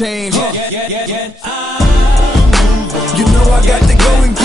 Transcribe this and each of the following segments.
change. You know I got to go and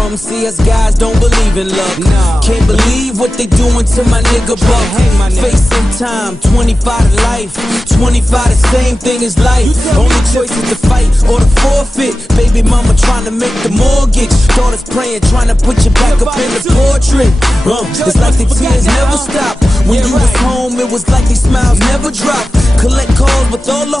See us guys don't believe in luck. Can't believe what they doing to my nigga Buck. Facing time, 25 to life. 25 the same thing as life. Only choice is to fight or to forfeit. Baby mama trying to make the mortgage. Daughters praying, trying to put you back up in the portrait. Uh, it's like the tears never stop. When you was home, it was like these smiles never dropped. Collect calls with all the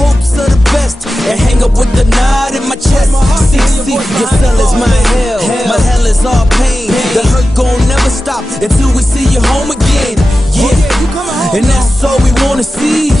hopes of the best. And hang up with the nod in my chest. CC, your cell is my hell. My hell is all pain. The hurt gon' never stop until we see you home again. Oh, yeah, and that's all we wanna see.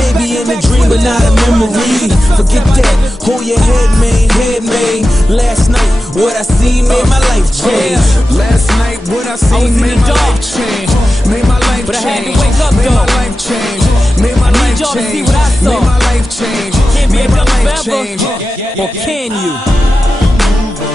Maybe in a dream, but not a memory. Forget that. Hold your head, man, head, man. Last night, what I seen made my life oh, change. Last night, what I seen made my life change. Made my life But I had to change. wake up, Made my life change. Made my life change. Change. Or can you?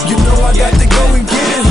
You know I got to go and get it.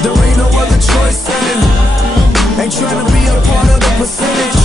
There ain't no other choice in it. Ain't trying to be a part of the percentage.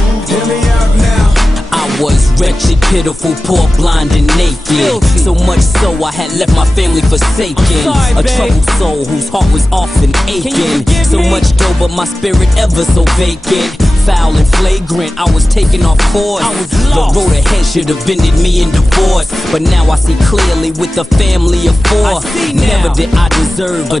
Hear me out now. I was wretched, pitiful, poor, blind, and naked. Filthy. So much so I had left my family forsaken. sorry, a babe. troubled soul whose heart was often you aching. So me? much dough, but my spirit ever so vacant. Foul and flagrant, I was taken off course. I was the road ahead should have ended me in divorce. But now I see clearly with a family of four. I see now. Never did I deserve a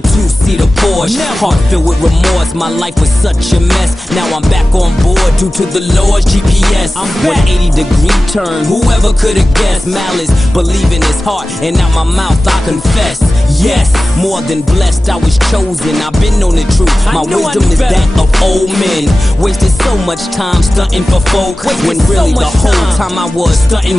two-seater Porsche. Never. Heart filled with remorse, my life was such a mess. Now I'm back on board due to the Lord's GPS. I'm back. 180 degree turn, whoever could have guessed malice, believe in his heart, and out my mouth I confess. Yes, more than blessed, I was chosen. I've been on the truth. My wisdom is that of old men. Wasted so much time stunting for folk when so really the whole time. time I was stunting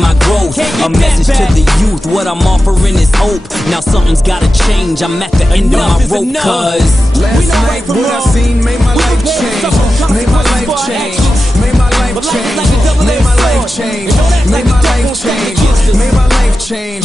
my growth. A message to the youth, what I'm offering is hope. Now something's gotta change. I'm at the end Enough of my rope, cause. Last night, what I wrong. seen made my We life change. Made my life change. Made my life But life is change. like a double-edged Made my life change. And don't act Made my life change. Made my life change.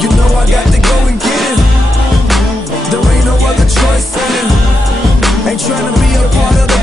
You know I got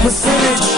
percentage.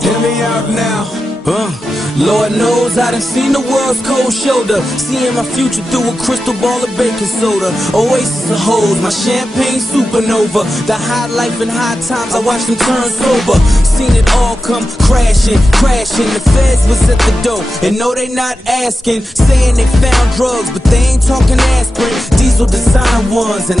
Hear me out now. Uh, Lord knows I done seen the world's cold shoulder. Seeing my future through a crystal ball of baking soda. Oasis of hoes, my champagne supernova. The high life and high times, I watched them turn sober. Seen it all come crashing, crashing. The feds was at the door, and no, they not asking. Saying they found drugs, but they ain't talking aspirin. Diesel designer ones, and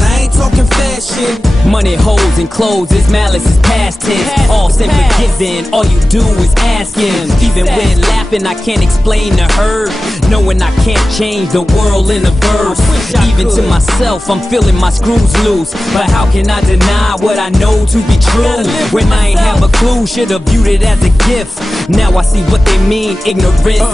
I ain't talking fashion. Money, hoes, and clothes, this malice is past tense. All is forgiven, all you do is asking. Even when laughing, I can't explain to her. Knowing I can't change the world in a verse. I wish I Even to myself, I'm feeling my screws loose. But how can I deny what I know to be true? When I ain't have a clue, should've viewed it as a gift. Now I see what they mean, ignorance Uh,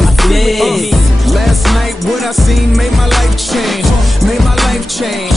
is bliss. Last night, what I seen made my life change. Made my life change.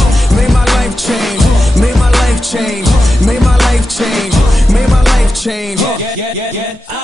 Change. You